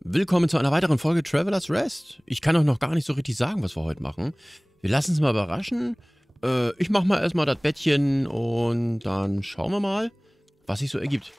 Willkommen zu einer weiteren Folge Traveler's Rest. Ich kann euch noch gar nicht so richtig sagen, was wir heute machen. Wir lassen es mal überraschen. Äh, ich mache mal erstmal das Bettchen und dann schauen wir mal, was sich so ergibt.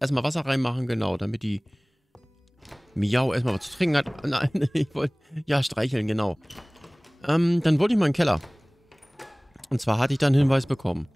Erstmal Wasser reinmachen, genau, damit die Miau erstmal was zu trinken hat. Nein, ich wollte... Ja, streicheln, genau. Ähm, dann wollte ich mal in den Keller. Und zwar hatte ich dann einen Hinweis bekommen.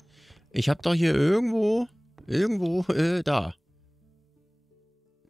Ich habe doch hier irgendwo... Irgendwo, äh, da.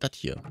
Das hier.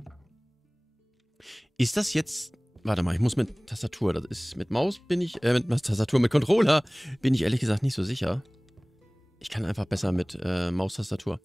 Ist das jetzt... Warte mal, ich muss mit Tastatur. Das ist mit Maus bin ich... Äh, mit Tastatur, mit Controller bin ich ehrlich gesagt nicht so sicher. Ich kann einfach besser mit äh, Maustastatur.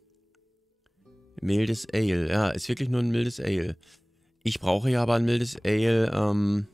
Mildes Ale. Ja, ist wirklich nur ein mildes Ale. Ich brauche ja aber ein mildes Ale, ähm,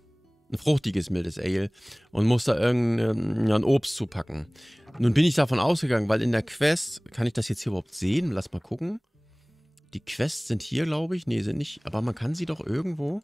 ein fruchtiges mildes Ale und muss da irgendein ja, Obst zupacken. Nun bin ich davon ausgegangen, weil in der Quest, kann ich das jetzt hier überhaupt sehen? Lass mal gucken. Die Quests sind hier, glaube ich. Nee, sind nicht, aber man kann sie doch irgendwo...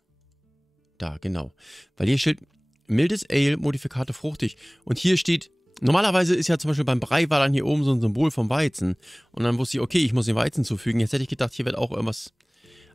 Da, genau. Weil hier steht mildes Ale, Modifikate fruchtig. Und hier steht, normalerweise ist ja zum Beispiel beim Brei war dann hier oben so ein Symbol vom Weizen. Und dann wusste ich, okay, ich muss den Weizen zufügen. Jetzt hätte ich gedacht, hier wird auch irgendwas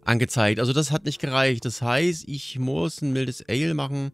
angezeigt. Also das hat nicht gereicht. Das heißt, ich muss ein mildes Ale machen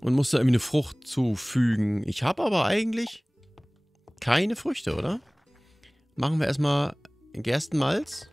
und muss da irgendwie eine Frucht zufügen. Ich habe aber eigentlich keine Früchte, oder? Machen wir erstmal Gerstenmalz.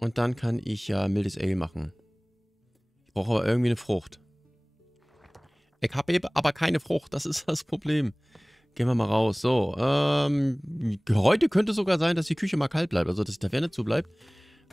Und dann kann ich ja mildes Ale machen. Ich brauche aber irgendwie eine Frucht. Ich habe aber keine Frucht, das ist das Problem. Gehen wir mal raus. So, ähm, heute könnte sogar sein, dass die Küche mal kalt bleibt. Also, dass die Taverne zu bleibt.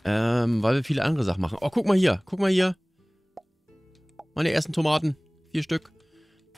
Ähm, weil wir viele andere Sachen machen. Oh, guck mal hier. Guck mal hier. Meine ersten Tomaten. Vier Stück.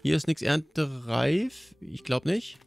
Hier ist nichts erntereif. Ich glaube nicht.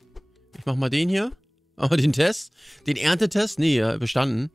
Ich mach mal den hier. Aber den Test. Den Erntetest. Nee, bestanden.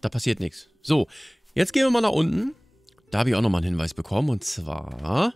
Da passiert nichts. So. Jetzt gehen wir mal nach unten. Da habe ich auch nochmal einen Hinweis bekommen. Und zwar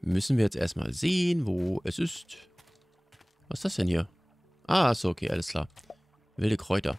müssen wir jetzt erstmal sehen, wo es ist. Was ist das denn hier? Ah, ist okay, alles klar. Wilde Kräuter.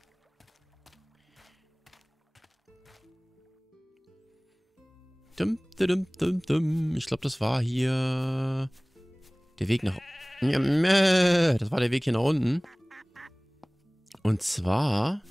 Dum, dum, dum, dum. Ich glaube, das war hier der Weg nach... Das war der Weg hier nach unten. Und zwar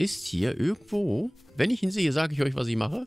ist hier irgendwo... Wenn ich ihn sehe, sage ich euch, was ich mache.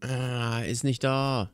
Ah, ist nicht da.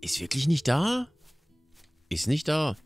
Ist wirklich nicht da? Ist nicht da.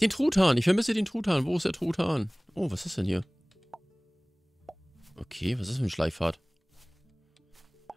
Den Truthahn. Ich vermisse den Truthahn. Wo ist der Truthahn? Oh, was ist denn hier? Okay, was ist ein Schleifpfad?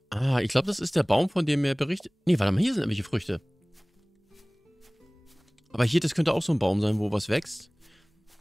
Ah, ich glaube, das ist der Baum, von dem er berichtet. Nee, warte mal, hier sind irgendwelche Früchte. Aber hier, das könnte auch so ein Baum sein, wo was wächst.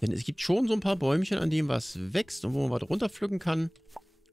Denn es gibt schon so ein paar Bäumchen, an denen was wächst und wo man was runterpflücken kann.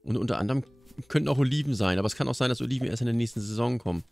Und unter anderem könnten auch Oliven sein. Aber es kann auch sein, dass Oliven erst in der nächsten Saison kommen.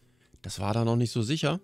Das war da noch nicht so sicher.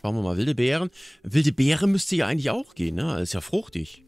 Schauen wir mal, wilde Beeren. Wilde Beere müsste ja eigentlich auch gehen, ne? Ist ja fruchtig.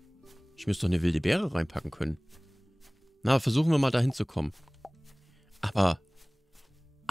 Ich müsste doch eine wilde Beere reinpacken können. Na, versuchen wir mal dahin zu kommen. Aber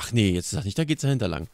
Ach nee, jetzt sag nicht, da geht's dahinter lang.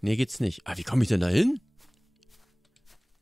Nee, geht's nicht. Ah, wie komme ich denn da hin?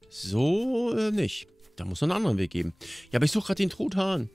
So äh, nicht. Da muss noch einen anderen Weg geben. Ja, aber ich suche gerade den Truthahn.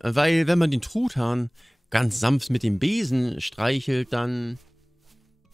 Weil, wenn man den Truthahn ganz sanft mit dem Besen streichelt, dann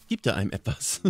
gibt er einem etwas.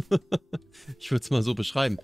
ich würde es mal so beschreiben.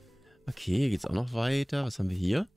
Okay, geht's auch noch weiter. Was haben wir hier?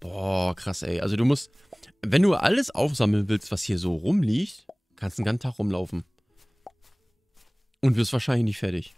Boah, krass, ey. Also du musst, wenn du alles aufsammeln willst, was hier so rumliegt, Kannst den ganzen Tag rumlaufen. Und wirst wahrscheinlich nicht fertig.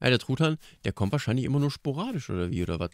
Ja, der Truthahn, der kommt wahrscheinlich immer nur sporadisch oder wie oder was.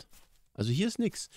Also hier ist nichts.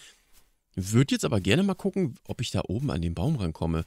Würde jetzt aber gerne mal gucken, ob ich da oben an den Baum rankomme.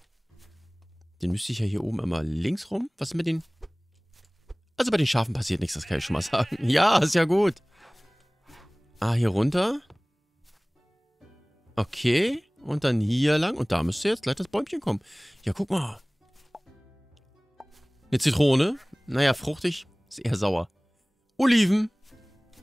Den müsste ich ja hier oben einmal links rum. Was ist mit den... Also bei den Schafen passiert nichts, das kann ich schon mal sagen. Ja, ist ja gut. Ah, hier runter. Okay. Und dann hier lang. Und da müsste jetzt gleich das Bäumchen kommen. Ja, guck mal. Eine Zitrone. Naja, fruchtig. Ist eher sauer. Oliven.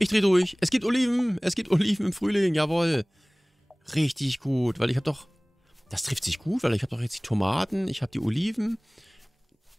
Ich drehe durch. Es gibt Oliven. Es gibt Oliven im Frühling. Jawohl. Richtig gut. Weil ich habe doch... Das trifft sich gut, weil ich habe doch jetzt die Tomaten. Ich habe die Oliven.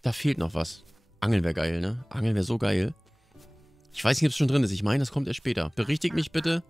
Da fehlt noch was. Angeln wäre geil, ne? Angeln wäre so geil. Ich weiß nicht, ob es schon drin ist. Ich meine, das kommt erst später. Berichtigt mich bitte.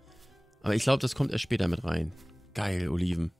Aber ich glaube, das kommt erst später mit rein. Geil, Oliven.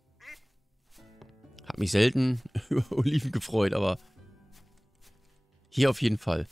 Hab mich selten über Oliven gefreut, aber hier auf jeden Fall.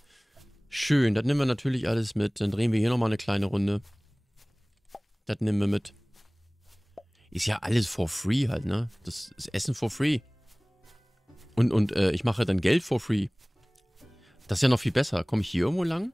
Schön, das nehmen wir natürlich alles mit. Dann drehen wir hier nochmal eine kleine Runde. Das nehmen wir mit. Ist ja alles for free halt, ne? Das ist Essen for free. Und, und äh, ich mache dann Geld for free. Das ist ja noch viel besser. Komme ich hier irgendwo lang?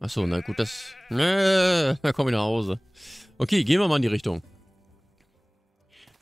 Achso, na gut, das... Ne, da komme ich nach Hause. Okay, gehen wir mal in die Richtung.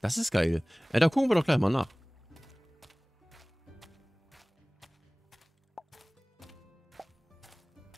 Das ist geil. Ja, da gucken wir doch gleich mal nach.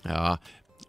Ja,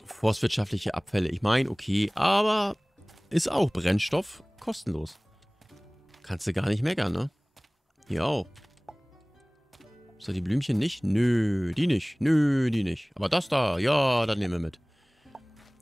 forstwirtschaftliche Abfälle. Ich meine, okay, aber ist auch Brennstoff kostenlos. Kannst du gar nicht meckern, ne? Hier auch. So, die Blümchen nicht? Nö, die nicht. Nö, die nicht. Aber das da, ja, das nehmen wir mit.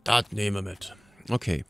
Das nehmen wir mit. Okay.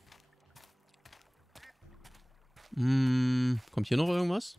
Hm, kommt hier noch irgendwas?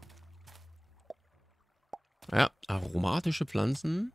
Ja, aromatische Pflanzen.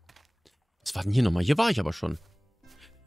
Was war denn hier nochmal? Hier war ich aber schon.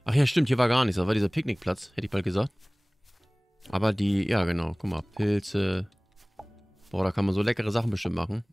Ach ja, stimmt, hier war gar nichts. Das war dieser Picknickplatz, hätte ich bald gesagt. Aber die, ja genau, guck mal, Pilze. Boah, da kann man so leckere Sachen bestimmt machen.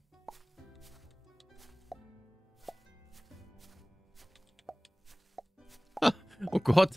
oh Gott.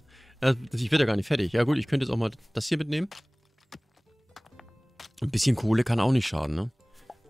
Ich werde ja gar nicht fertig. Ja gut, ich könnte jetzt auch mal das hier mitnehmen. Ein bisschen Kohle kann auch nicht schaden, ne?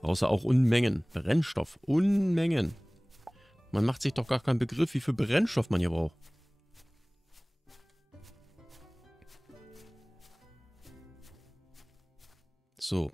Außer auch Unmengen. Brennstoff. Unmengen. Man macht sich doch gar keinen Begriff, wie viel Brennstoff man hier braucht. So,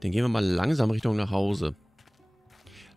dann gehen wir mal langsam Richtung nach Hause.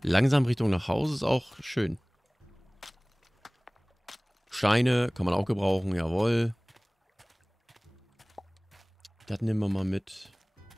Langsam Richtung nach Hause ist auch schön. Steine kann man auch gebrauchen, jawohl. Das nehmen wir mal mit.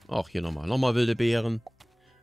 Auch hier nochmal. Nochmal wilde Beeren.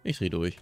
Ich drehe durch.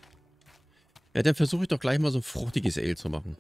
Ja, dann versuche ich doch gleich mal so ein fruchtiges Ale zu machen.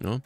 Ja.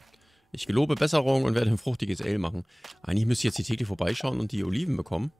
Ich gelobe Besserung und werde ein fruchtiges Ale machen. Eigentlich müsste ich jetzt hier täglich vorbeischauen und die Oliven bekommen.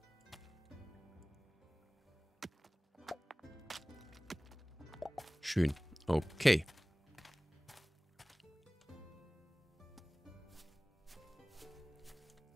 Schön. Okay.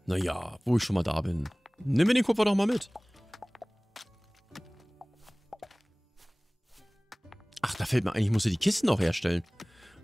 Naja, wo ich schon mal da bin. Nimm mir den Kupfer doch mal mit. Ach, da fällt mir ein, ich musste die Kisten auch herstellen.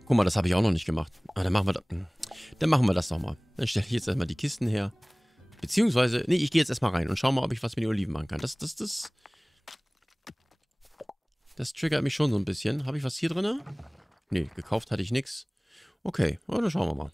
Guck mal, das habe ich auch noch nicht gemacht. Ah, dann machen wir das. Dann machen wir das doch mal. Dann stelle ich jetzt erstmal die Kisten her. Beziehungsweise, nee, ich gehe jetzt erstmal rein und schau mal, ob ich was mit den Oliven machen kann. Das, das, das das triggert mich schon so ein bisschen. Habe ich was hier drin? Nee, gekauft hatte ich nichts. Okay, dann schauen wir mal.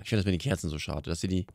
Ich finde das mit den Kerzen so schade, dass sie die...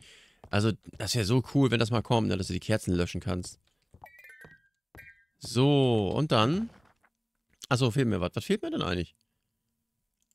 Also, das wäre so cool, wenn das mal kommt, ne, dass du die Kerzen löschen kannst. So, und dann... Achso, fehlt mir was. Was fehlt mir denn eigentlich?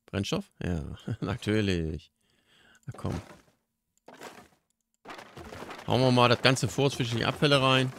Brennstoff? Ja, natürlich. Na komm. Hauen wir mal das ganze die Abfälle rein.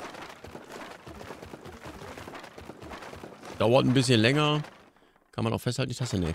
Dauert ein bisschen länger. Kann man auch festhalten, die Tasse? Nee.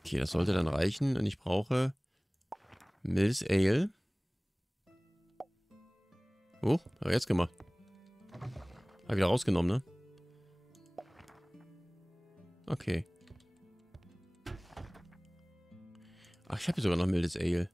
Okay, das sollte dann reichen. Und ich brauche Mills Ale. Oh, hat er jetzt gemacht. Hat wieder rausgenommen, ne? Okay. Ach, ich habe hier sogar noch mildes Ale.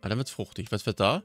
Ah, dann wird's fruchtig. Was wird da?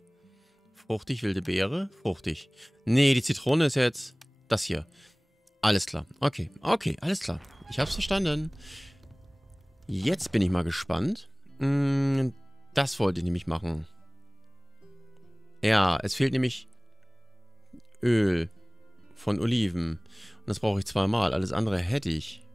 Fruchtig, wilde Beere. Fruchtig. Nee, die Zitrone ist jetzt das hier. Alles klar. Okay, okay, alles klar. Ich hab's verstanden. Jetzt bin ich mal gespannt. Hm, das wollte ich nämlich machen. Ja, es fehlt nämlich Öl von Oliven. Und das brauche ich zweimal. Alles andere hätte ich.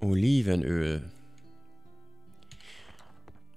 Olivenöl.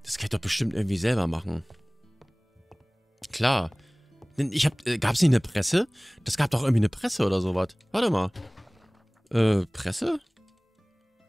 Das kann ich doch bestimmt irgendwie selber machen. Klar. Ich hab, äh, gab's nicht eine Presse? Das gab doch irgendwie eine Presse oder sowas. Warte mal. Äh, Presse?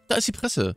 Da ist die Presse.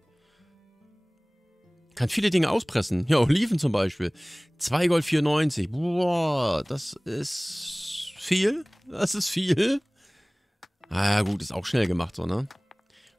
Kann viele Dinge auspressen. Ja, Oliven zum Beispiel. 2 Gold 94. Boah, das ist viel. Das ist viel. Ah gut, ist auch schnell gemacht so, ne?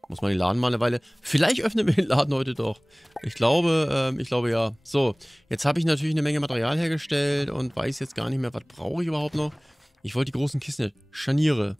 Muss man den Laden mal eine Weile... Vielleicht öffnen wir den Laden heute doch. Ich glaube, ähm, ich glaube ja. So, jetzt habe ich natürlich eine Menge Material hergestellt und weiß jetzt gar nicht mehr, was brauche ich überhaupt noch. Ich wollte die großen Kisten... Scharniere.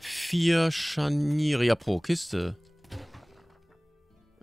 Vier Scharniere. Ja, pro Kiste.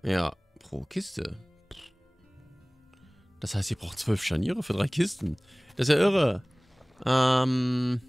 Ja, pro Kiste. Das heißt, ich brauche zwölf Scharniere für drei Kisten. Das ist ja irre. Ähm...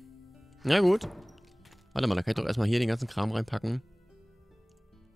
Na gut. Warte mal, da kann ich doch erstmal hier den ganzen Kram reinpacken.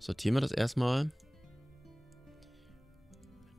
Sortieren wir das erstmal.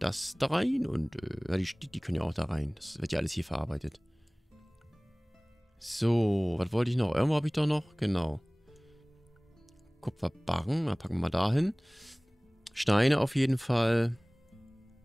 Das da rein und äh, die, die können ja auch da rein. Das wird ja alles hier verarbeitet. So, was wollte ich noch? Irgendwo habe ich doch noch. Genau. Kupferbarren. Da packen wir mal dahin. Steine auf jeden Fall.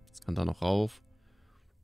Das kann da noch rauf.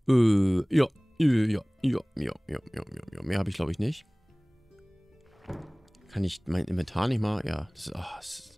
Äh, ja. Ja, ja, ja, ja, ja, ja, ja. Mehr habe ich, glaube ich, nicht. Kann ich mein Inventar nicht mal? Ja. Das ist, oh, das ist,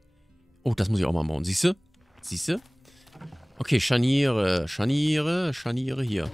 oh, das muss ich auch mal bauen. Siehst du? Siehst du? Okay, Scharniere. Scharniere. Scharniere hier.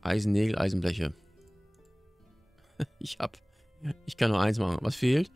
Eisennägel, Eisenbleche. ich hab... Ich kann nur eins machen. Was fehlt?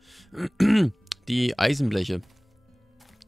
die Eisenbleche.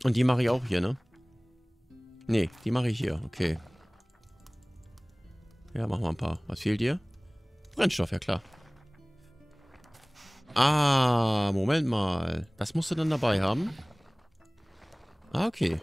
Und die mache ich auch hier, ne? Nee, die mache ich hier. Okay. Ja, machen wir ein paar. Was fehlt dir? Brennstoff, ja klar. Ah, Moment mal. Das musst du dann dabei haben. Ah, okay.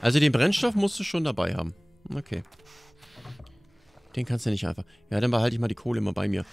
Also den Brennstoff musst du schon dabei haben. Okay. Den kannst du nicht einfach... Ja, dann behalte ich mal die Kohle immer bei mir.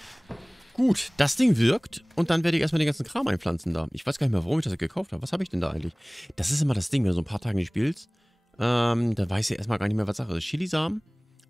Gut, das Ding wirkt und dann werde ich erstmal den ganzen Kram einpflanzen da. Ich weiß gar nicht mehr, warum ich das gekauft habe. Was habe ich denn da eigentlich? Das ist immer das Ding, wenn du so ein paar Tage nicht spielst. Ähm, da weiß ich erstmal gar nicht mehr, was Sache ist. Chilisamen,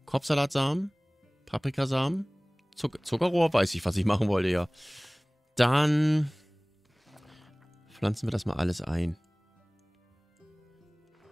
Kopfsalatsamen, Paprikasamen, Zuck Zuckerrohr, weiß ich, was ich machen wollte, ja. Dann pflanzen wir das mal alles ein.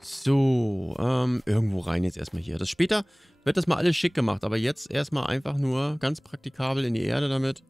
So, ähm, irgendwo rein jetzt erstmal hier. Das später wird das mal alles schick gemacht, aber jetzt erstmal einfach nur ganz praktikabel in die Erde damit.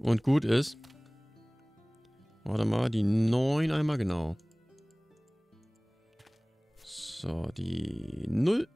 Und gut ist. Warte mal, die 9 einmal, genau. So, die 0.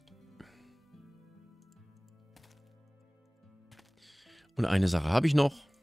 Und eine Sache habe ich noch.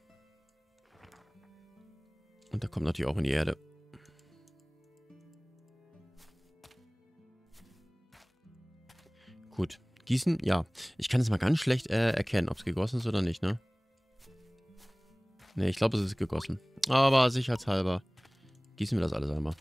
Und da kommt natürlich auch in die Erde. Gut. Gießen? Ja. Ich kann es mal ganz schlecht äh, erkennen, ob es gegossen ist oder nicht, ne? Ne, ich glaube, es ist gegossen. Aber sicherheitshalber gießen wir das alles einmal.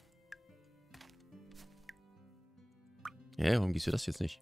Ja, warum gießt du das jetzt nicht?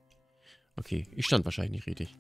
Okay, ich stand wahrscheinlich nicht richtig.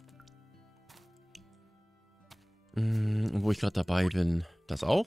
Und wo ich gerade dabei bin, das auch?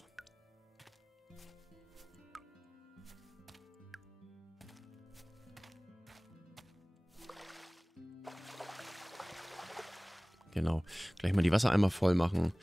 Genau. Gleich mal die Wassereimer voll machen.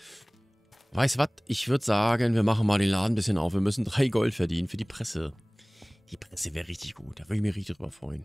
Weißt was? Ich würde sagen, wir machen mal den Laden ein bisschen auf. Wir müssen drei Gold verdienen für die Presse. Die Presse wäre richtig gut. Da würde ich mich richtig drüber freuen.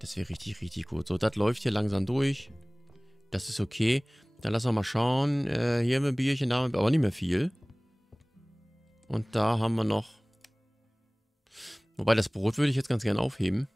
Das wäre richtig, richtig gut. So, das läuft hier langsam durch. Das ist okay. Dann lassen wir mal schauen. Äh, hier haben wir ein Bierchen, da haben wir aber nicht mehr viel. Und da haben wir noch... Wobei, das Brot würde ich jetzt ganz gerne aufheben.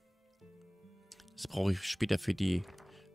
Das brauche ich später für die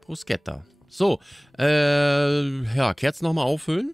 Bruschetta. So, äh, ja, Kerzen nochmal auffüllen.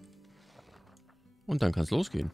Und dann kann es losgehen.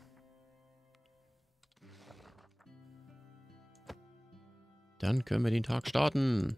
Dann können wir den Tag starten.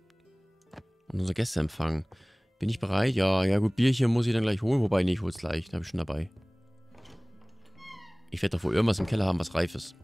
Und unsere Gäste empfangen. Bin ich bereit? Ja, ja gut, Bierchen muss ich dann gleich holen. Wobei, nee, ich hol's gleich. Da habe ich schon dabei. Ich werde doch wohl irgendwas im Keller haben, was reif ist.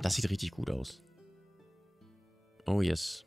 Das sieht richtig gut aus. Oh yes.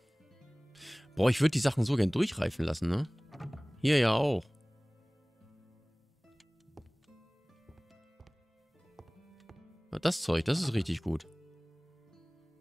Boah, ich würde die Sachen so gern durchreifen lassen, ne? Hier ja auch. Das Zeug, das ist richtig gut.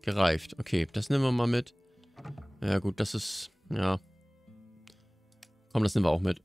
Gereift. Okay, das nehmen wir mal mit. Ja gut, das ist... Ja. Komm, das nehmen wir auch mit.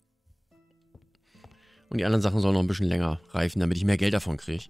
Und die anderen Sachen sollen noch ein bisschen länger reifen, damit ich mehr Geld davon kriege.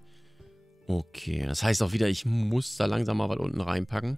Okay, das heißt auch wieder, ich muss da langsam mal was unten reinpacken.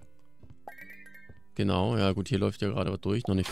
Genau, ja gut, hier läuft ja gerade was durch. Noch nicht...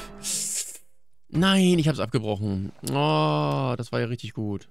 Nein, ich hab's abgebrochen. Oh, das war ja richtig gut.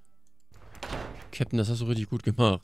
Captain, das hast du richtig gut gemacht.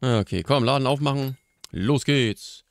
Okay, komm, Laden aufmachen. Los geht's.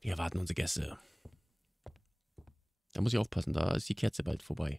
Wir erwarten unsere Gäste. Da muss ich aufpassen, da ist die Kerze bald vorbei.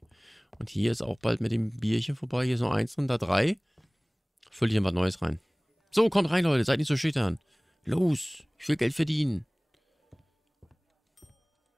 Und hier ist auch bald mit dem Bierchen vorbei. Hier ist noch eins drin, da drei. Fülle ich was Neues rein. So, kommt rein, Leute. Seid nicht so schüchtern. Los, ich will Geld verdienen.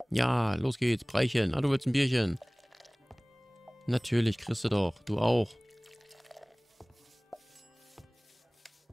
Ja, los geht's. Breichen. Ah, du willst ein Bierchen. Natürlich, kriegst du doch. Du auch.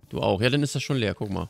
Du auch. Ja, dann ist das schon leer. Guck mal.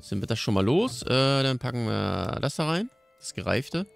Sind wir das schon mal los? Äh, dann packen wir das da rein. Das gereifte.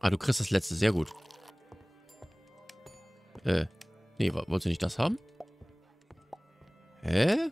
Ah, du kriegst das letzte. Sehr gut. Äh. Nee, wolltest du nicht das haben? Hä?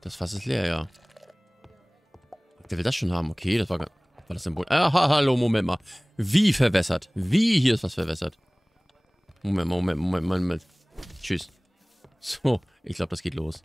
Das Fass ist leer, ja. Der will das schon haben. Okay, das war... War das Boden? Ah, hallo, Moment mal. Wie verwässert? Wie hier ist was verwässert? Moment, Moment, Moment, Moment. Tschüss. So, ich glaube, das geht los.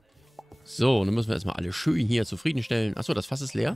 So, dann müssen wir erstmal alle schön hier zufriedenstellen. Achso, das Fass ist leer.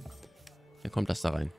Dann kommt das da rein.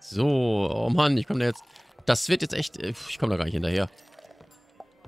So, oh Mann, ich komme da jetzt... Das wird jetzt echt... Äh, ich komme da gar nicht hinterher.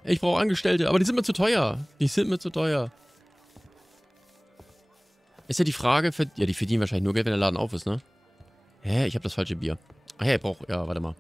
Ich brauche Angestellte, aber die sind mir zu teuer. Die sind mir zu teuer. Ist ja die Frage... Ja, die verdienen wahrscheinlich nur Geld, wenn der Laden auf ist, ne? Hä? Ich habe das falsche Bier. Ach ja, ich brauche... Ja, warte mal.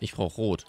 Ich brauche Rot.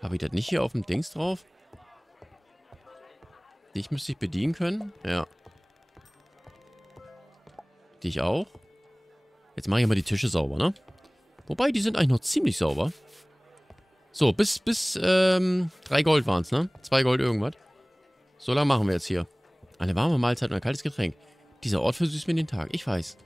Habe ich das nicht hier auf dem Dings drauf? Dich müsste ich bedienen können? Ja. Dich auch? Jetzt mache ich mal die Tische sauber, ne? Wobei, die sind eigentlich noch ziemlich sauber. So, bis, bis, ähm, drei Gold waren es, ne? Zwei Gold irgendwas. So lange machen wir jetzt hier. Eine warme Mahlzeit und ein kaltes Getränk. Dieser Ort versüßt mir den Tag. Ich weiß.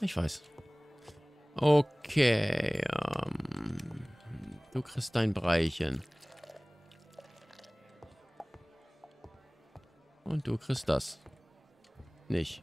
Ich weiß. Okay. Ähm, du kriegst dein Breichen. Und du kriegst das. Nicht.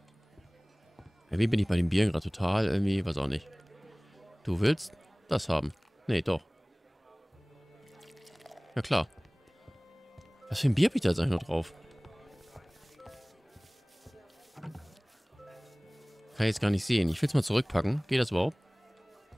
Ja, wie bin ich bei den Bieren gerade total irgendwie? Weiß auch nicht. Du willst das haben? Nee, doch. Ja klar. Was für ein Bier habe ich da jetzt eigentlich noch drauf? Kann ich jetzt gar nicht sehen. Ich will es mal zurückpacken. Geht das überhaupt?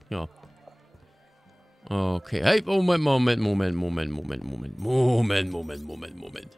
Ja. Okay. Hey, Moment, Moment, Moment, Moment, Moment, Moment, Moment, Moment, Moment, Moment.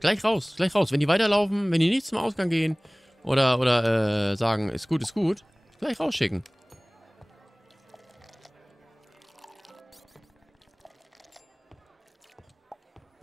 Gleich raus, gleich raus. Wenn die weiterlaufen, wenn die nicht zum Ausgang gehen oder, oder äh, sagen, ist gut, ist gut, gleich rausschicken.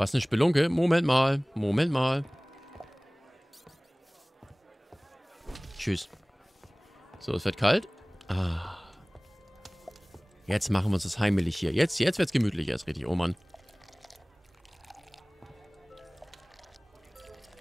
Was, eine Spelunke? Moment mal, Moment mal. Tschüss. So, es wird kalt. Ah. Jetzt machen wir uns das heimelig hier. Jetzt, jetzt wird es gemütlich erst richtig. Oh Mann.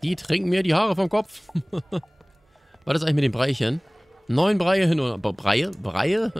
Die trinken mir die Haare vom Kopf. War das eigentlich mit den Breichen? Neun Breie hin und... Breie? Breie?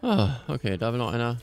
Ah, okay, da will noch einer...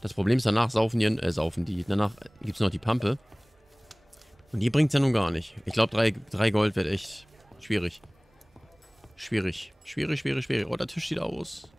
Das Problem ist, danach saufen die, äh, saufen die. Danach gibt es noch die Pampe. Und die bringt es ja nun gar nicht. Ich glaube, drei, drei Gold wird echt schwierig. Schwierig. Schwierig, schwierig, schwierig. Oh, der Tisch sieht aus.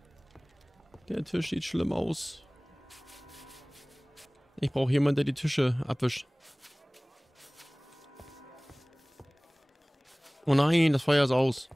Der Tisch sieht schlimm aus. Ich brauche jemanden, der die Tische abwischt. Oh nein, das Feuer ist aus.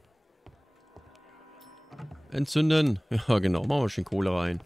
Entzünden. Ja, genau. Machen wir schön Kohle rein.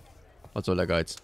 Was soll der Geiz?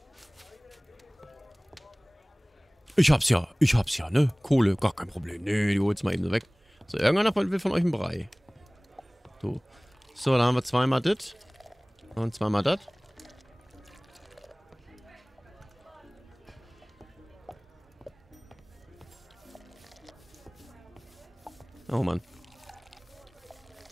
Ich hab's ja. Ich hab's ja, ne? Kohle. Gar kein Problem. Nee, die holt's mal eben so weg. So, irgendeiner will von euch ein Brei. So. So, da haben wir zweimal das. Und zweimal das. Oh Mann.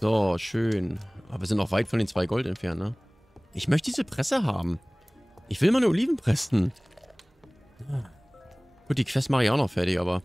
So, schön. Aber wir sind noch weit von den zwei Gold entfernt, ne? Ich möchte diese Presse haben. Ich will meine Oliven pressen. Gut, die Quest mache ich auch noch fertig, aber...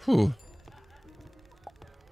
Puh.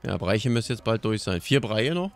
Ja, Breiche müssen jetzt bald durch sein. Vier Breie noch.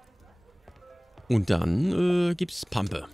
Und dann äh, gibt's Pampe.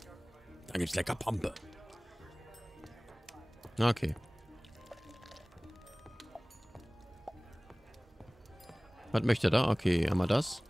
Dann gibt's lecker Pampe. Okay. Was möchte er da? Okay, einmal das.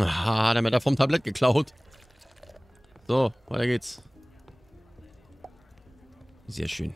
Aha, hat er mir da vom Tablett geklaut. So, weiter geht's. Sehr schön.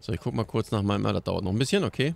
So, ich guck mal kurz nach meinem... Ah, das dauert noch ein bisschen, okay.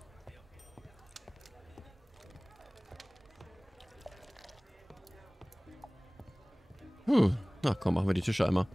Hm. Na komm, machen wir die Tische einmal.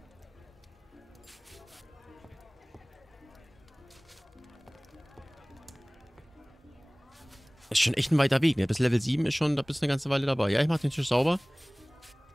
Ist schon echt ein weiter Weg, ne? Bis Level 7 ist schon, da bist du eine ganze Weile dabei. Ja, ich mach den Tisch sauber.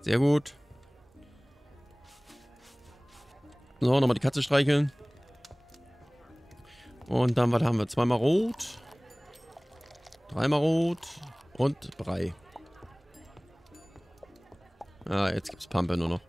Sehr gut. So, nochmal die Katze streicheln. Und dann, was haben wir? Zweimal rot. Dreimal rot. Und Brei. Ah, jetzt gibt's Pampe nur noch.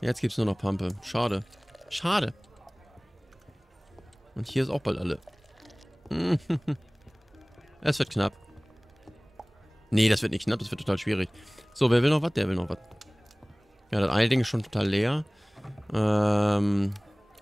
Jetzt gibt's nur noch Pampe. Schade. Schade. Und hier ist auch bald alle. Es wird knapp. Nee, das wird nicht knapp, das wird total schwierig. So, wer will noch was? Der will noch was. Ja, das eine Ding ist schon total leer. Ähm,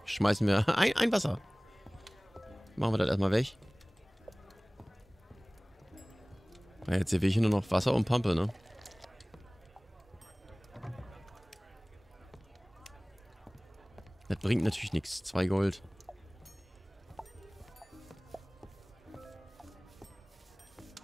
schmeißen wir ein, ein Wasser. Machen wir das erstmal weg. Ja, jetzt will ich hier nur noch Wasser und Pampe, ne? Das bringt natürlich nichts. Zwei Gold.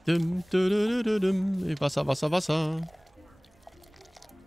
Dim, dim, Wasser, Wasser, Wasser.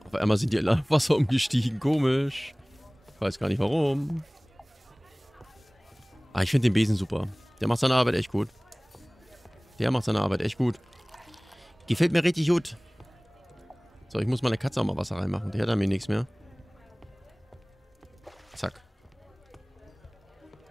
Auf einmal sind die alle Wasser umgestiegen. Komisch. Ich weiß gar nicht warum. Ah, ich finde den Besen super. Der macht seine Arbeit echt gut. Der macht seine Arbeit echt gut. Gefällt mir richtig gut. So, ich muss meine Katze auch mal Wasser reinmachen. Die hat an mir nichts mehr. Zack.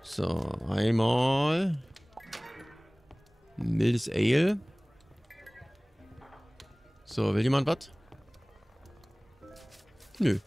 So, einmal. Mildes Ale. So, will jemand was? Nö.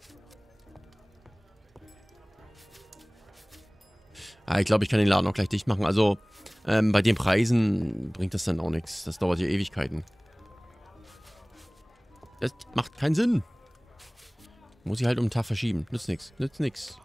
Ah, ich glaube, ich kann den Laden auch gleich dicht machen. Also, ähm, bei den Preisen bringt das dann auch nichts. Das dauert ja Ewigkeiten. Das macht keinen Sinn. Muss ich halt um einen Tag verschieben. Nützt nichts. Nützt nichts.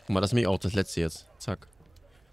Guck mal, das ist nämlich auch das letzte jetzt. Zack.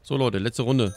So, Leute, letzte Runde.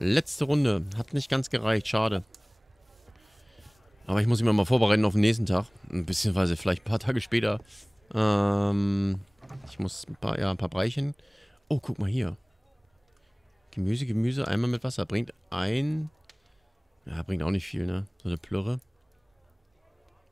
Letzte Runde. Hat nicht ganz gereicht. Schade. Aber ich muss mich mal vorbereiten auf den nächsten Tag. Ein bisschen, weil vielleicht ein paar Tage später. Ähm, ich muss ein paar, ja, ein paar Breichen. Oh, guck mal hier. Gemüse, Gemüse, einmal mit Wasser. Bringt ein ja, bringt auch nicht viel, ne? So eine Plürre.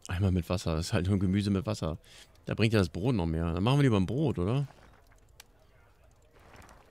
Einmal mit Wasser. Das ist halt nur Gemüse mit Wasser. Da bringt ja das Brot noch mehr. Dann machen wir lieber ein Brot, oder?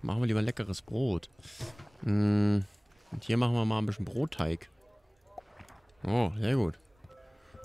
Machen wir lieber ein leckeres Brot. Hm. Und hier machen wir mal ein bisschen Brotteig. Oh, sehr gut.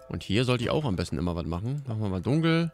Und hier sollte ich auch am besten immer was machen. Machen wir mal dunkel.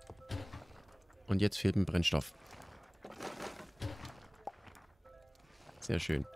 Und jetzt fehlt ein Brennstoff. Sehr schön.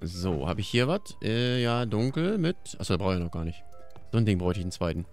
So, habe ich hier was? Äh, ja, dunkel mit... Achso, da brauche ich noch gar nicht. So ein Ding bräuchte ich einen zweiten.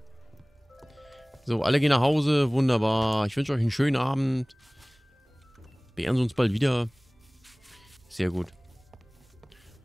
So, alle gehen nach Hause. Wunderbar. Ich wünsche euch einen schönen Abend. Beehren Sie uns bald wieder. Sehr gut.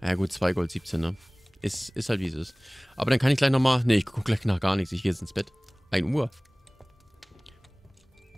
Ja gut, 2 Gold 17, ne? Ist, ist halt wie es ist. Aber dann kann ich gleich nochmal... Ne, ich gucke gleich nach gar nichts. Ich gehe jetzt ins Bett. 1 Uhr.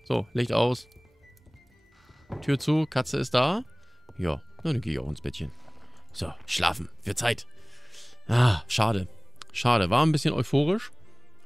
So, Licht aus. Tür zu. Katze ist da. Ja, dann gehe ich auch ins Bettchen. So, schlafen. Wird Zeit. Ah, schade. Schade. War ein bisschen euphorisch.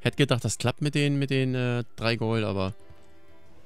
Hätte gedacht, das klappt mit den, mit den äh, drei Gold, aber...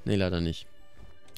Nee, leider nicht.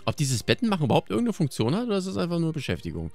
Ob dieses Betten machen überhaupt irgendeine Funktion hat oder ist es einfach nur Beschäftigung?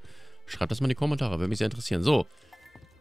Schreibt das mal in die Kommentare, würde mich sehr interessieren. So,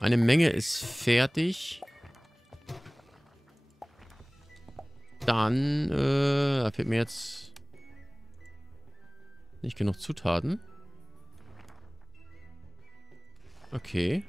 eine Menge ist fertig. Dann, äh, da fehlt mir jetzt nicht genug Zutaten. Okay.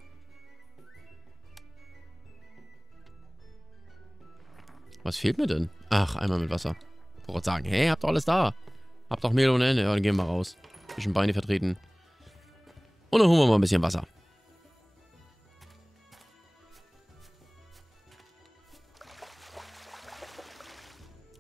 Was fehlt mir denn? Ach, einmal mit Wasser. Ich wollte sagen, hey, habt ihr alles da? Habt doch Mehl ohne Ende. Ja, dann gehen wir raus. Bisschen Beine vertreten. Und dann holen wir mal ein bisschen Wasser.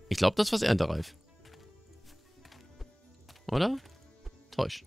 Ich glaube, das was erntereif. Oder? Täuscht.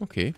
Okay.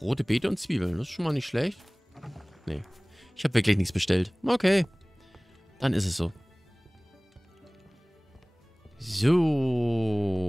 Rote Beete und Zwiebeln. Das ist schon mal nicht schlecht. Nee. Ich habe wirklich nichts bestellt. Okay. Dann ist es so. So.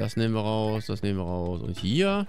Das nehmen wir raus. Das nehmen wir raus. Und hier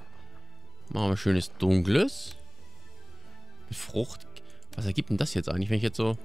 machen wir schönes Dunkles. Mit Frucht. Was ergibt denn das jetzt eigentlich, wenn ich jetzt so...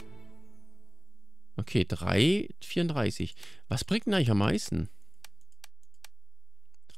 Okay, 3,34. Was bringt denn eigentlich am meisten?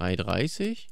3,30.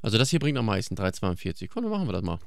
Also das hier bringt am meisten, 3,42. Komm, dann machen wir das mal.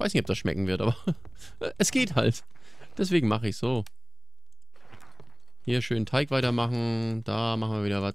Weiß nicht, ob das schmecken wird, aber es geht halt. Deswegen mache ich so. Hier schön Teig weitermachen. Da machen wir wieder was.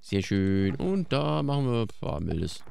Sehr schön. Und da machen wir boah, mildes.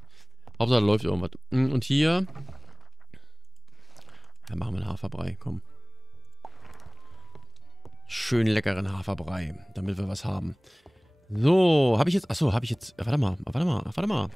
Hauptsache läuft irgendwas. Mm, und hier. Da machen wir einen Haferbrei. Komm. Schön leckeren Haferbrei. Damit wir was haben. So, habe ich jetzt... Achso, habe ich jetzt... Warte mal, warte mal, warte mal.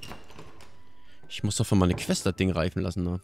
Ich muss doch von meine Quest das Ding reifen lassen, ne?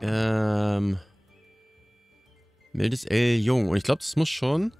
Ähm... Mildes L Jung. Und ich glaube, das muss schon...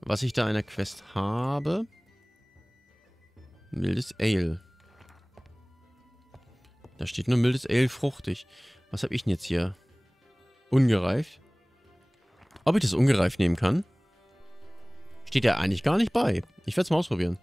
Was ich da in der Quest habe... Mildes Ale. Da steht nur mildes Ale fruchtig. Was habe ich denn jetzt hier? Ungereift. Ob ich das ungereift nehmen kann? Steht ja eigentlich gar nicht bei. Ich werde es mal ausprobieren.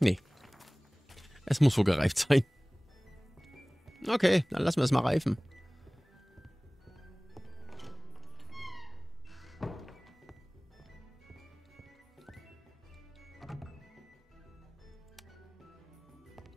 Nee. Es muss wohl gereift sein. Okay, dann lassen wir es mal reifen.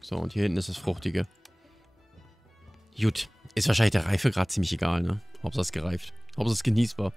So, und hier hinten ist das Fruchtige. Gut. Ist wahrscheinlich der Reifegrad ziemlich egal, ne? Hauptsache es gereift. Hauptsache es genießbar.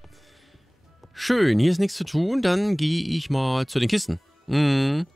Schön, hier ist nichts zu tun. Dann gehe ich mal zu den Kisten. Mhm.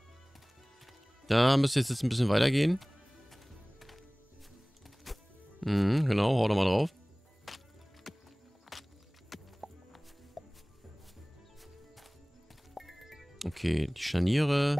Da müsste jetzt, jetzt ein bisschen weitergehen. Mhm, genau, hau da mal drauf. Okay, die Scharniere.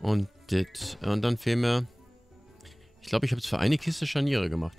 Und das. Und dann fehlen mir ich glaube, ich habe jetzt für eine Kiste Scharniere gemacht.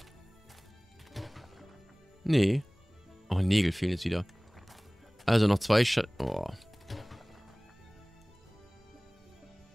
Nee. Oh, Nägel fehlen jetzt wieder. Also noch zwei Sch... Oh.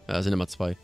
Ja, sind immer zwei.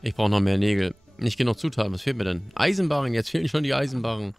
Ich brauche noch mehr Nägel. Nicht genug Zutaten. Was fehlt mir denn? Eisenbarren. Jetzt fehlen schon die Eisenbarren.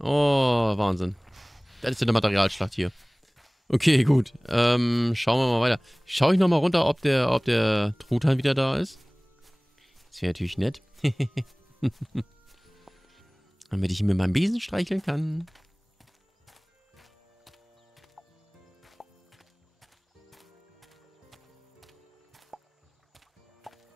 Oh, Wahnsinn. Das ist ja eine Materialschlacht hier. Okay, gut. Ähm, schauen wir mal weiter. Schaue ich nochmal runter, ob der, ob der Truthahn wieder da ist. Das wäre natürlich nett. Damit ich ihn mit meinem Besen streicheln kann.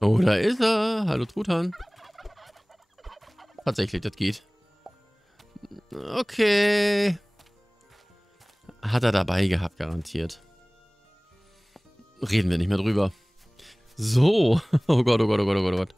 Oh, da ist er. Hallo Truthahn. Tatsächlich, das geht. Okay. Hat er dabei gehabt, garantiert. Reden wir nicht mehr drüber. So. Oh Gott, oh Gott, oh Gott, oh Gott, oh Gott.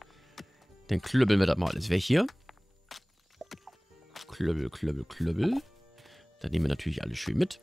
Dann klöbbeln wir das mal alles weg hier. Klöbbel, klöbbel, klöbbel. Dann nehmen wir natürlich alles schön mit.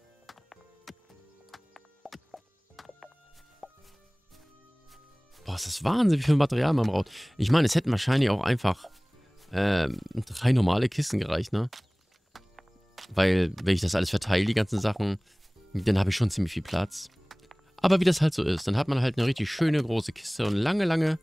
Boah, ist das Wahnsinn, wie viel Material man braucht. Ich meine, es hätten wahrscheinlich auch einfach ähm, drei normale Kisten gereicht, ne? Weil, wenn ich das alles verteile, die ganzen Sachen, dann habe ich schon ziemlich viel Platz. Aber wie das halt so ist, dann hat man halt eine richtig schöne große Kiste und lange, lange,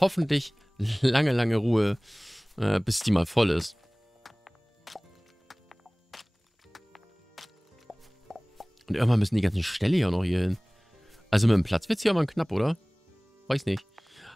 hoffentlich lange, lange Ruhe, äh, bis die mal voll ist. Und irgendwann müssen die ganzen Ställe ja noch hier hin. Also mit dem Platz wird es hier mal knapp, oder? Weiß nicht.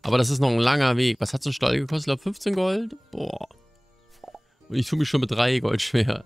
Aber das ist noch ein langer Weg. Was hat so ein Stall gekostet? Ich glaube 15 Gold? Boah. Und ich tue mich schon mit 3 Gold schwer.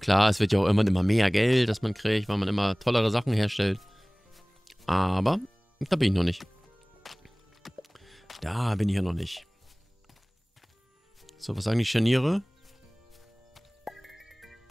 Klar, es wird ja auch immer, immer mehr Geld, das man kriegt, weil man immer tollere Sachen herstellt. Aber da bin ich noch nicht. Da bin ich ja noch nicht. So, was sagen die Scharniere?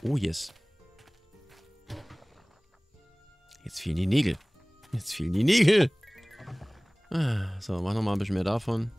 Oh, yes. Jetzt fehlen die Nägel. Jetzt fehlen die Nägel. Ah, so, mach noch mal ein bisschen mehr davon.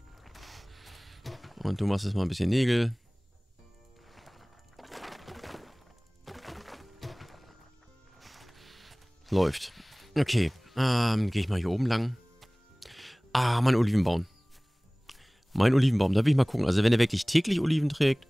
Und du machst jetzt mal ein bisschen Nägel. Läuft. Okay. Ähm, gehe ich mal hier oben lang. Ah, mein Olivenbaum. Mein Olivenbaum, da will ich mal gucken. Also wenn er wirklich täglich Oliven trägt,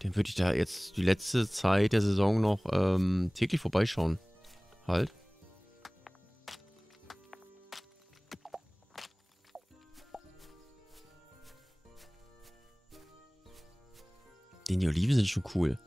dann würde ich da jetzt die letzte Zeit der Saison noch ähm, täglich vorbeischauen. Halt. Denn die Oliven sind schon cool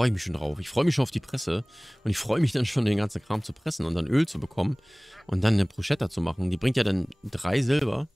freue ich mich schon drauf. Ich freue mich schon auf die Presse. Und ich freue mich dann schon, den ganzen Kram zu pressen und dann Öl zu bekommen. Und dann eine Bruschetta zu machen. Die bringt ja dann drei Silber.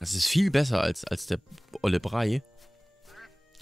Das ist viel besser als, als der olle Brei.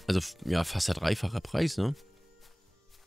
Also, ja, fast der dreifache Preis, ne?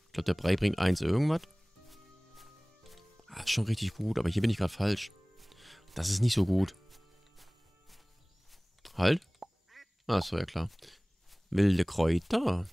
Ich glaube, der Brei bringt eins irgendwas. Ah, ist schon richtig gut, aber hier bin ich gerade falsch. Das ist nicht so gut. Halt. Ah, so, ja klar. Wilde Kräuter.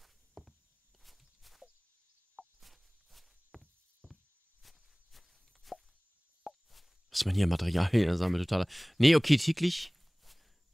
Man hier Materialien sammelt. Total. Nee, okay, täglich.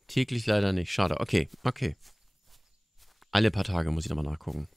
Täglich leider nicht. Schade. Okay, okay. Alle paar Tage muss ich nochmal nachgucken.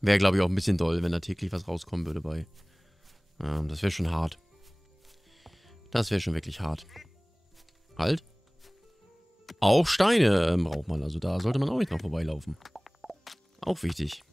Wäre, glaube ich, auch ein bisschen doll, wenn da täglich was rauskommen würde bei. Ähm, das wäre schon hart. Das wäre schon wirklich hart. Halt. Auch Steine ähm, braucht man. Also da sollte man auch nicht noch vorbeilaufen. Auch wichtig.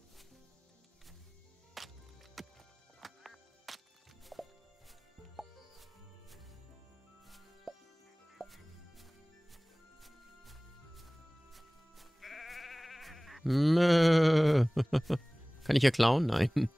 Mö. Kann ich ja klauen? Nein.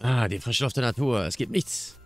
Ah, die frische Luft der Natur. Es gibt nichts.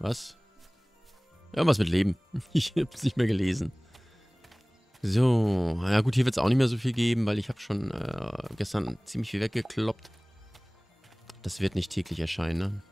Was? Irgendwas mit Leben. Ich hab's nicht mehr gelesen. So, na gut, hier wird es auch nicht mehr so viel geben, weil ich habe schon äh, gestern ziemlich viel weggekloppt. Das wird nicht täglich erscheinen, ne?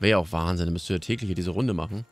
Wäre ja auch Wahnsinn, dann müsst du ja täglich hier diese Runde machen.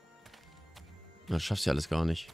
Das schaffst du ja alles gar nicht.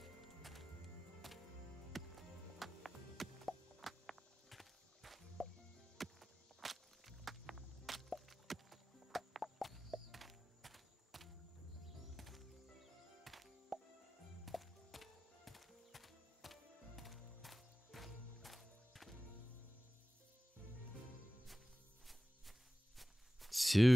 So.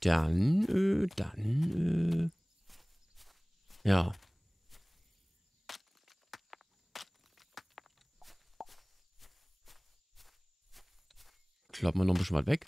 Dann, äh, dann, äh, ja. Klappen wir noch ein bisschen weit weg.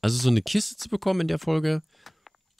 Also so eine Kiste zu bekommen in der Folge,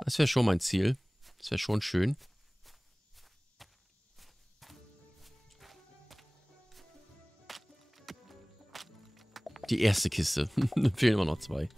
das wäre schon mein Ziel. Das wäre schon schön. Die erste Kiste. Fehlen immer noch zwei.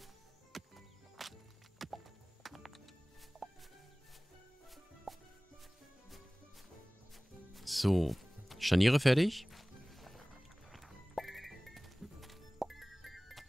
So. Scharniere fertig.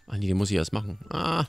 Ah, nee, den muss ich erst machen. Ah.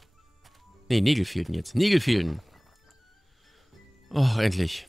Nee, Nägel fehlten jetzt. Nägel fehlten. Oh, endlich.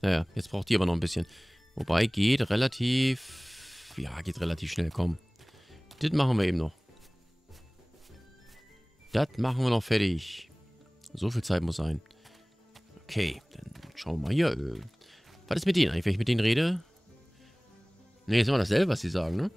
Naja, jetzt braucht die aber noch ein bisschen. Wobei, geht relativ... Ja, geht relativ schnell. Komm. Das machen wir eben noch. Das machen wir noch fertig. So viel Zeit muss sein. Okay, dann schauen wir mal hier. Äh, was ist mit denen eigentlich, wenn ich mit denen rede? Ne, ist immer dasselbe, was sie sagen, ne?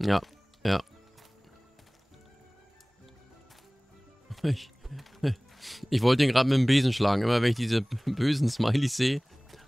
Ja, ja. Ich, ich wollte den gerade mit dem Besen schlagen. Immer wenn ich diese bösen Smileys sehe,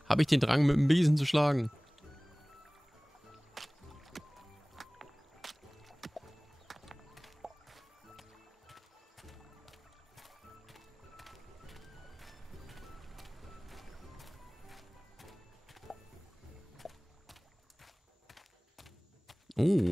habe ich den Drang, mit dem Besen zu schlagen.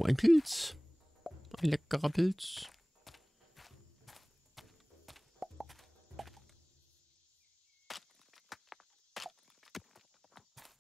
Ein Pilz. Ein leckerer Pilz.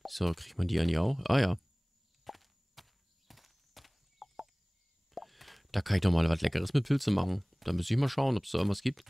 So, kriegt man die eigentlich auch? Ah ja. Da kann ich doch mal was Leckeres mit Pilzen machen. Da muss ich mal schauen, ob es da irgendwas gibt.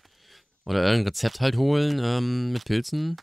Oder irgendein Rezept halt holen ähm, mit Pilzen.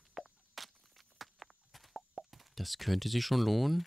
Das könnte sich schon lohnen.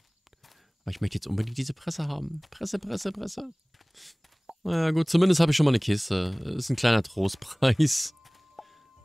Aber ich möchte jetzt unbedingt diese Presse haben. Presse, Presse, Presse. Naja, gut, zumindest habe ich schon mal eine Kiste. Ist ein kleiner Trostpreis.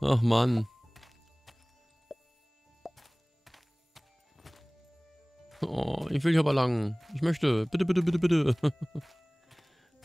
Ach, Mann. Oh, ich will hier aber lang. Ich möchte. Bitte, bitte, bitte, bitte.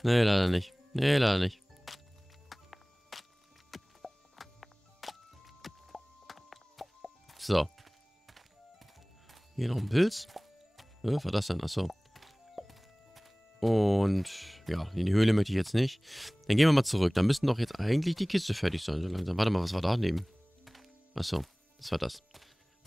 nee, leider nicht. Nee, leider nicht. So. Hier noch ein Pilz. Äh, was war das denn? Achso. Und ja, in die Höhle möchte ich jetzt nicht. Dann gehen wir mal zurück. Da müssten doch jetzt eigentlich die Kiste fertig sein. So langsam. Warte mal, was war da neben? Achso, das war das.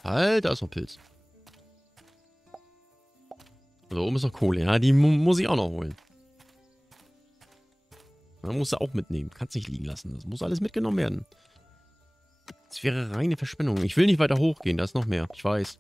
Halt, da ist noch Pilz. Da oben ist noch Kohle. Ja, die mu muss ich auch noch holen. Man muss sie auch mitnehmen. Kannst nicht liegen lassen. Das muss alles mitgenommen werden. Das wäre reine Verschwendung. Ich will nicht weiter hochgehen. Da ist noch mehr. Ich weiß.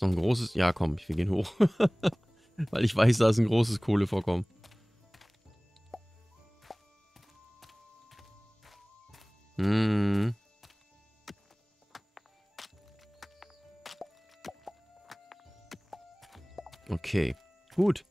Noch ein großes... Ja, komm, wir gehen hoch. Weil ich weiß, da ist ein großes Kohlevorkommen. Hm. Okay, gut.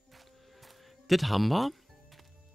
Das haben wir.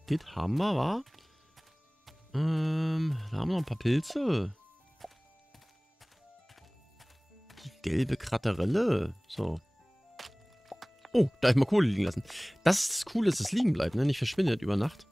Das haben wir, wa? Ähm, da haben wir noch ein paar Pilze. Gelbe Kraterelle. So. Oh, da habe ich mal Kohle liegen lassen. Das ist das Coole, dass es liegen bleibt, ne? Nicht verschwindet über Nacht.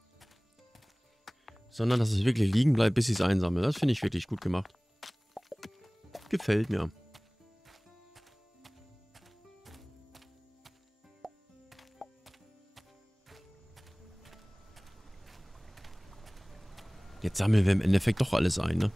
Sondern, dass es wirklich liegen bleibt, bis ich es einsammle. Das finde ich wirklich gut gemacht. Gefällt mir. Jetzt sammeln wir im Endeffekt doch alles ein, ne?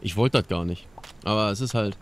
Ich wollte das gar nicht. Aber es ist halt...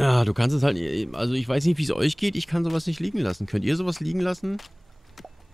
Ja, du kannst es halt... Also ich weiß nicht, wie es euch geht. Ich kann sowas nicht liegen lassen. Könnt ihr sowas liegen lassen?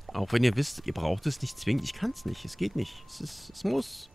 Auch wenn ihr wisst, ihr braucht es nicht zwingend. Ich kann es nicht. Es geht nicht. Es, ist, es muss.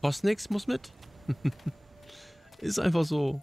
Kostet nichts, muss mit. ist einfach so.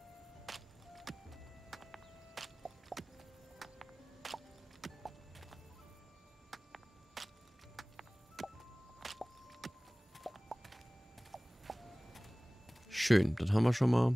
Schön, das haben wir schon mal.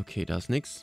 Okay, da ist nichts.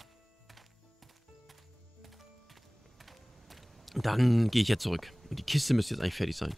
Dann gehe ich jetzt zurück. Und die Kiste müsste jetzt eigentlich fertig sein.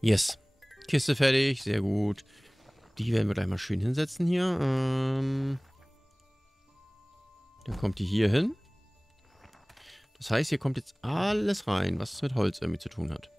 Yes. Kiste fertig, sehr gut. Die werden wir gleich mal schön hinsetzen hier. Ähm dann kommt die hier hin. Das heißt, hier kommt jetzt alles rein, was mit Holz irgendwie zu tun hat.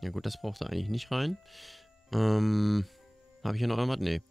Ja gut, das braucht er eigentlich nicht rein. Ähm, habe ich hier noch irgendwas? Nee.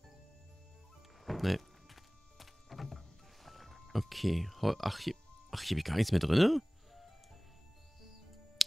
Nee. Okay. Ach, hier, ach, hier habe ich gar nichts mehr drin?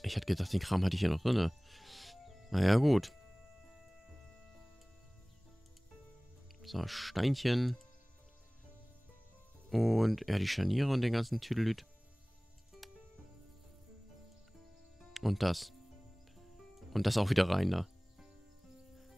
Ich hatte gedacht, den Kram hatte ich hier noch drin. Naja, gut. So, Steinchen. Und ja, die Scharniere und den ganzen Tüdelüt. Und das. Und das auch wieder rein da.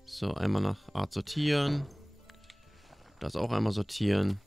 So, einmal nach Art sortieren. Das auch einmal sortieren.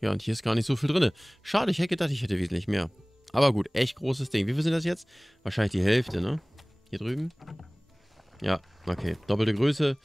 Ja, und hier ist gar nicht so viel drin. Schade, ich hätte gedacht, ich hätte wesentlich mehr. Aber gut, echt großes Ding. Wie viel sind das jetzt? Wahrscheinlich die Hälfte, ne? Hier drüben. Ja, okay. Doppelte Größe.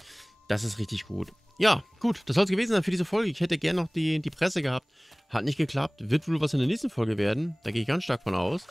Das ist richtig gut. Ja, gut. Das soll es gewesen sein für diese Folge. Ich hätte gerne noch die, die Presse gehabt. Hat nicht geklappt. Wird wohl was in der nächsten Folge werden. Da gehe ich ganz stark von aus.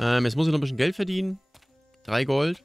Ähm, jetzt muss ich noch ein bisschen Geld verdienen. Drei Gold.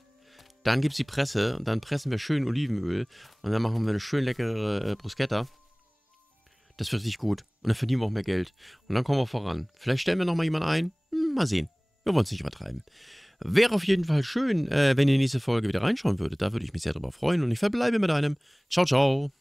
Dann gibt es die Presse. Und dann pressen wir schön Olivenöl. Und dann machen wir eine schön leckere äh, Bruschetta. Das wird richtig gut. Und dann verdienen wir auch mehr Geld. Und dann kommen wir voran. Vielleicht stellen wir nochmal jemanden ein. Hm, mal sehen. Wir wollen es nicht übertreiben. Wäre auf jeden Fall schön, äh, wenn ihr in die nächste Folge wieder reinschauen würdet. Da würde ich mich sehr drüber freuen. Und ich verbleibe mit einem Ciao, ciao.